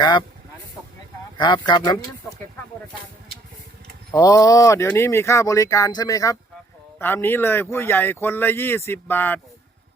ครับร้านน้ำตกไหมครับครับครับน้ำน้ำน้ำตกเก็บค่าบริการเลยนะครับอ๋อเดี๋ยวนี้มีค่าบริการใช่ไหมครับ ครับผมตามนี้เลยผู้ใหญ่คนละ 20 บาท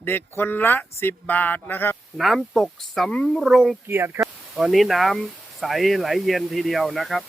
เด็กคนละ 10 บาทนะครับ น้ำตกสำโรงเกียรติครับ ตอนนี้น้ำใสไหลเย็นทีเดียวนะครับ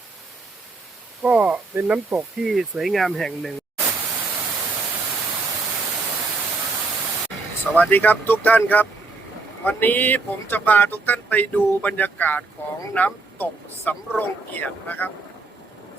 ก็เป็นน้ำตกที่สวยงามแห่งหนึ่ง สวัสดีครับทุกท่านครับ วันนี้ผมจะพาทุกท่านไปดูบรรยากาศของน้ำตกสำโรงเกียรตินะครับ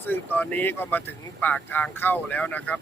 ซึ่งตอนนี้ก็มาถึงปากทางเข้าแล้วนะครับ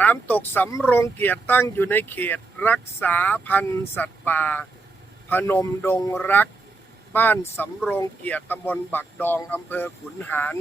น้ำตกสำโรงเกียรติตั้งอยู่ในเขตรักษาพันธุ์สัตว์ป่า พนมดงรัก บ้านสำโรงเกียรติตำบลบักดองอำเภอขุนหาร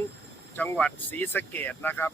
จังหวัดศรีสะเกดนะครับ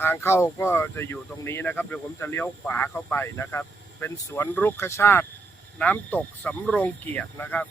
ทางเข้าก็จะอยู่ตรงนี้นะครับเดี๋ยวผมจะเลี้ยวขวาเข้าไปนะครับ เป็นสวนรุกขชาติ น้ำตกสำโรงเกียรตินะครับ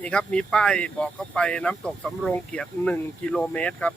นี่ครับมีป้ายบอกเข้าไปน้ำตกสำโรงเกียรติหนึ่งกิโลเมตรครับ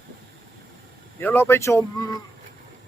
เดี๋ยวเราไปชม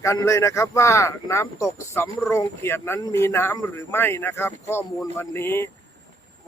กันเลยนะครับว่าน้ำตกสำโรงเกียรตินั้นมีน้ำหรือไม่นะครับ ข้อมูลวันนี้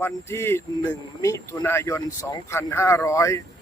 วันที่ 1 มิถุนายน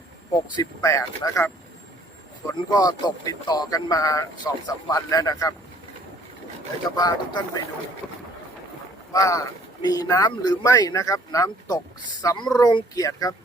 2568 นะครับฝนก็ตกติดต่อกันมาสองสามวันแล้วนะครับเดี๋ยวจะพาทุกท่านไปดูว่า มีน้ำหรือไม่นะครับ น้ำตกสำโรงเกียรติครับ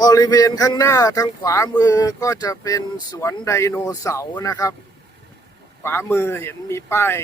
บริเวณข้างหน้าทางขวามือก็จะเป็นสวนไดโนเสาร์นะครับ ขวามือเห็นมีป้าย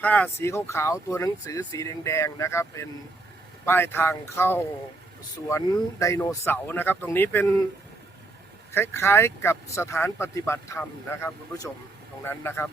ผ้าสีขาวๆตัวหนังสือสีแดงๆนะครับ เป็นป้ายทางเข้าสวนไดโนเสาร์นะครับ ตรงนี้เป็น คล้ายๆกับสถานปฏิบัติธรรมนะครับคุณผู้ชมตรงนั้นนะครับ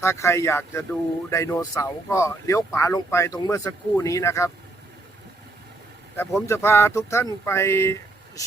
ถ้าใครอยากจะดูไดโนเสาร์ก็เลี้ยวขวาลงไปตรงเมื่อสักครู่นี้นะครับ แต่ผมจะพาทุกท่านไป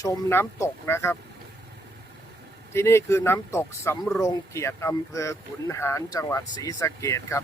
ชมน้ำตกนะครับ ที่นี่คือน้ำตกสำโรงเกียรติอำเภอขุนหารจังหวัดศรีสะเกดครับ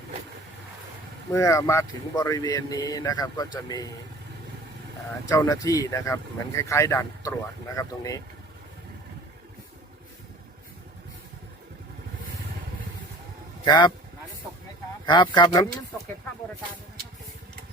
เมื่อมาถึงบริเวณนี้นะครับก็จะมีเจ้าหน้าที่นะครับ เหมือนคล้าย ๆด่านตรวจนะครับตรงนี้ ครับร้านน้ำตกไหมครับ ครับครับน้น้ำน้ำตกเก็บค่าบริการเลยนะครับ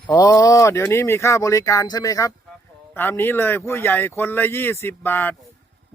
ำอ๋อเดี๋ยวนี้มีค่าบริการใช่ไหมครับ ครับผมตามนี้เลยผู้ใหญ่คนละ 20 บาท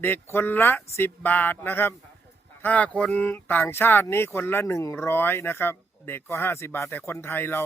เด็กคนละ 10 บาทนะครับ ถ้าคนต่างชาตินี้คนละ 100 นะครับ เด็กก็ 50 บาท แต่คนไทยเรา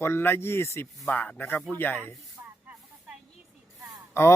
คนละ 20 บาทนะครับ ผู้ใหญ่ บาทค่ะมอเตอร์ไซค์ยี่สิบค่ะ อ๋อ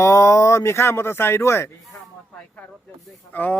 มีค่ามอเตอร์ไซค์ด้วย มีค่ามอเตอร์ไซค์ค่ารถยนต์ด้วยครับ อ๋อ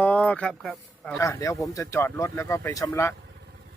ครับครับอะเดี๋ยวผมจะจอดรถแล้วก็ไปชำระ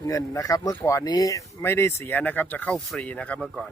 เงินนะครับ เมื่อก่อนนี้ไม่ได้เสียนะครับ จะเข้าฟรีนะครับเมื่อก่อน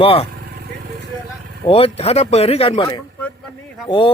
บ่โอ้ถ้าจะเปิดที่กันบ่เนี่ยเพิ่งเปิดวันนี้ครับโอ้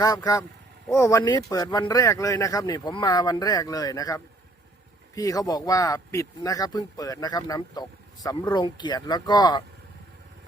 ครับครับโอ้วันนี้เปิดวันแรกเลยนะครับ นี่ผมมาวันแรกเลยนะครับ พี่เขาบอกว่าปิดนะครับเพิ่งเปิดนะครับ น้ำตกสำโรงเกียรติแล้วก็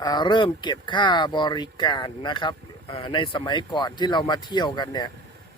อ่าเริ่มเก็บค่าบริการนะครับอ่าในสมัยก่อนที่เรามาเที่ยวกันเนี่ย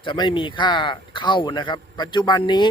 จะไม่มีค่าเข้านะครับ ปัจจุบันนี้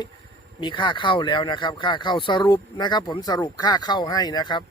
มีค่าเข้าแล้วนะครับ ค่าเข้าสรุปนะครับ ผมสรุปค่าเข้าให้นะครับ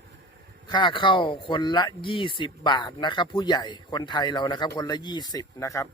ค่าเข้าคนละ 20 บาทนะครับ ผู้ใหญ่คนไทยเรานะครับ คนละ 20 นะครับ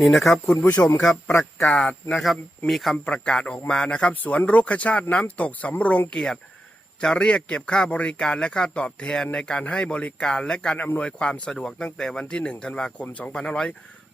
นี่นะครับคุณผู้ชมครับประกาศนะครับ มีคำประกาศออกมานะครับ สวนรุกขชาติน้ำตกสำโรงเกียรติจะเรียกเก็บค่าบริการและค่าตอบแทนในการให้บริการและการอำนวยความสะดวกตั้งแต่วันที่ 1 ธันวาคม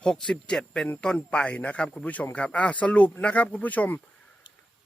67 เป็นต้นไปนะครับคุณผู้ชมครับอะสรุปนะครับคุณผู้ชม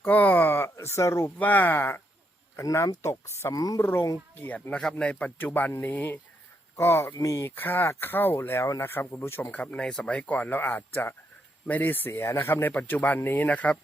ก็สรุปว่าน้ำตกสำโรงเกียรตินะครับ ในปัจจุบันนี้ก็มีค่าเข้าแล้วนะครับ คุณผู้ชมครับในสมัยก่อนเราอาจจะไม่ได้เสียนะครับ ในปัจจุบันนี้นะครับ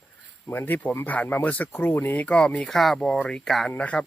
เหมือนที่ผมผ่านมาเมื่อสักครู่นี้ก็มีค่าบริการนะครับ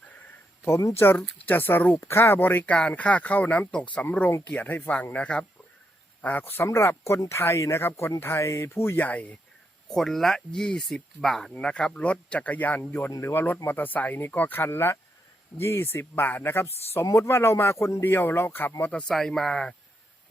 ผมจะจะสรุปค่าบริการค่าเข้าน้ำตกสำโรงเกียรติให้ฟังนะครับ สำหรับคนไทยนะครับ คนไทยผู้ใหญ่คนละ 20 บาทนะครับ รถจักรยานยนต์ หรือว่ารถมอเตอร์ไซค์นี่ก็คันละ 20 บาทนะครับ สมมุติว่าเรามาคนเดียวเราขับมอเตอร์ไซค์มา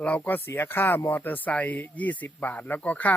เราก็เสียค่ามอเตอร์ไซค์20 บาท แล้วก็ค่า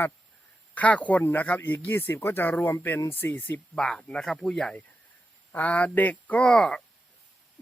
ค่าคนนะครับ อีก 20 ก็จะรวมเป็น 40 บาทนะครับ ผู้ใหญ่เด็กก็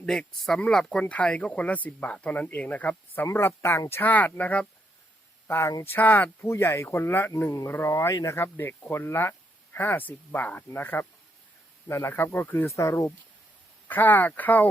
เด็กสำหรับคนไทยก็คนละ 10 บาทเท่านั้นเองนะครับสำหรับต่างชาตินะครับ ต่างชาติผู้ใหญ่คนละ 100นะครับ เด็กคนละ 50 บาทนะครับนั่นแหละครับก็คือสรุปค่าเข้า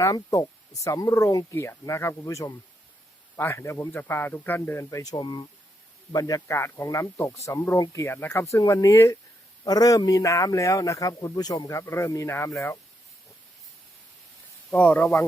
น้ำตกสำโรงเกียรตินะครับคุณผู้ชมไปเดี๋ยวผมจะพาทุกท่านเดินไปชมบรรยากาศของน้ำตกสำโรงเกียรตินะครับ ซึ่งวันนี้เริ่มมีน้ำแล้วนะครับ คุณผู้ชมครับ เริ่มมีน้ำแล้ว ก็ระวัง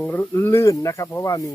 ลื่นนะครับ เพราะว่ามี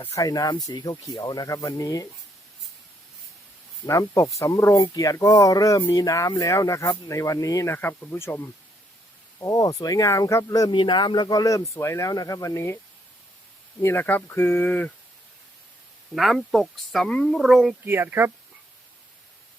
ตะไคร่น้ำสีเขียวๆนะครับ วันนี้ น้ำตกสำโรงเกียรติก็เริ่มมีน้ำแล้วนะครับ ในวันนี้นะครับ คุณผู้ชม โอ้สวยงามครับ เริ่มมีน้ำแล้วก็เริ่มสวยแล้วนะครับ วันนี้ นี่แหละครับคือ น้ำตกสำโรงเกียรติครับ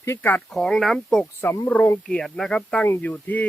พิกัดของน้ำตกสำโรงเกียรตินะครับ ตั้งอยู่ที่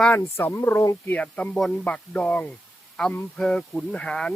บ้านสำโรงเกียรติตำบลบักดองอำเภอขุนหาร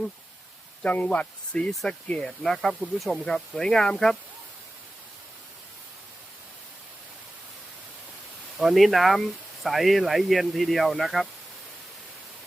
จังหวัดศรีสะเกดนะครับ คุณผู้ชมครับ สวยงามครับ ตอนนี้น้ำใสไหลเย็นทีเดียวนะครับ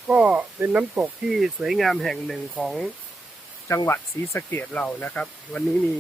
ก็เป็นน้ำตกที่สวยงามแห่งหนึ่งของจังหวัดศรีสะเกดเรานะครับ วันนี้มี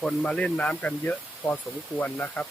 คนมาเล่นน้ำกันเยอะพอสมควรนะครับ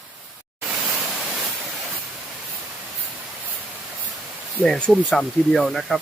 แหม่ชุ่มฉ่ำทีเดียวนะครับ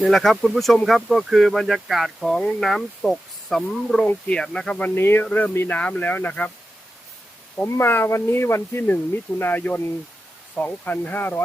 นี่แหละครับคุณผู้ชมครับก็คือบรรยากาศของน้ำตกสำโรงเกียรตินะครับ วันนี้เริ่มมีน้ำแล้วนะครับ ผมมาวันนี้วันที่หนึ่งมิถุนายน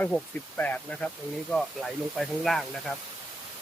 2568 นะครับ ตรงนี้ก็ไหลลงไปข้างล่างนะครับ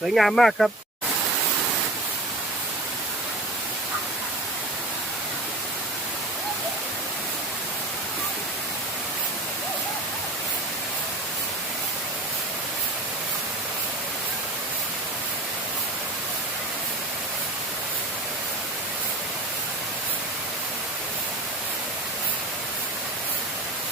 สวยงามมากครับ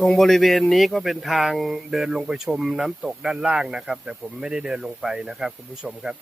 ตรงบริเวณนี้ก็เป็นทางเดินลงไปชมน้ำตกด้านล่างนะครับ แต่ผมไม่ได้เดินลงไปนะครับ คุณผู้ชมครับ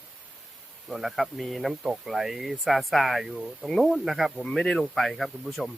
นั่นแหละครับ มีน้ำตกไหลซาซาอยู่ตรงโน้นนะครับ ผมไม่ได้ลงไปครับ คุณผู้ชม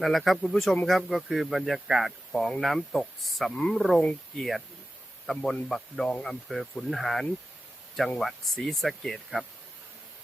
นั่นแหละครับคุณผู้ชมครับก็คือบรรยากาศของน้ำตกสำโรงเกียรติตำบลบักดองอำเภอขุนหารจังหวัดศรีสะเกดครับ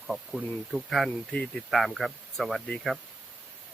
ขอบคุณทุกท่านที่ติดตามครับ สวัสดีครับ